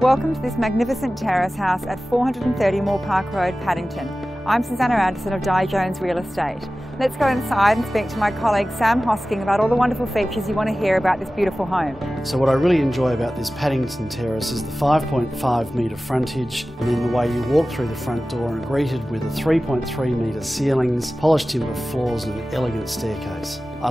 Welcome to this magnificent terrace house at 430 Moore Park Road, Paddington. I'm Susannah Anderson of Di Jones Real Estate. Let's go inside and speak to my colleague Sam Hosking about all the wonderful features you want to hear about this beautiful home. So what I really enjoy about this Paddington Terrace is the 5.5 metre frontage and then the way you walk through the front door and greeted with the 3.3 metre ceilings, polished timber floors and an elegant staircase. I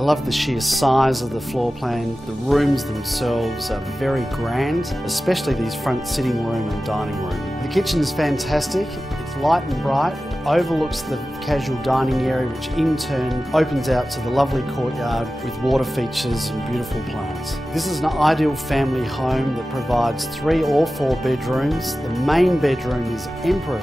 love the sheer size of the floor plan. The rooms themselves are very grand, especially these front sitting room and dining room. The kitchen is fantastic. It's light and bright, overlooks the casual dining area, which in turn opens out to the lovely courtyard with water features and beautiful plants. This is an ideal family home that provides three or four bedrooms. The main bedroom is emperor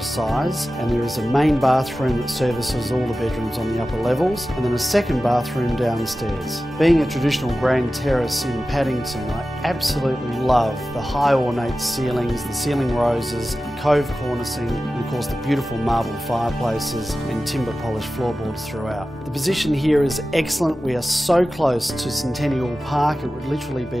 size, and there is a main bathroom that services all the bedrooms on the upper levels, and then a second bathroom downstairs. Being a traditional grand terrace in Paddington, I absolutely love the high ornate ceilings, the ceiling roses, cove cornicing, and of course the beautiful marble fireplaces and timber polished floorboards throughout. The position here is excellent. We are so close to Centennial Park, it would literally be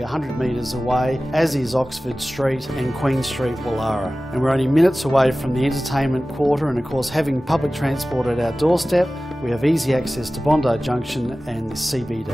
100 metres away, as is Oxford Street and Queen Street, Woollahra. And we're only minutes away from the entertainment quarter, and of course, having public transport at our doorstep, we have easy access to Bondi Junction and the CBD.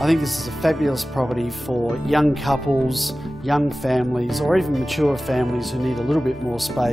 I think this is a fabulous property for young couples, young families, or even mature families who need a little bit more space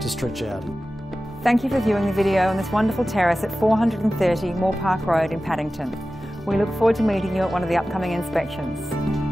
to stretch out. Thank you for viewing the video on this wonderful terrace at 430 Moore Park Road in Paddington. We look forward to meeting you at one of the upcoming inspections.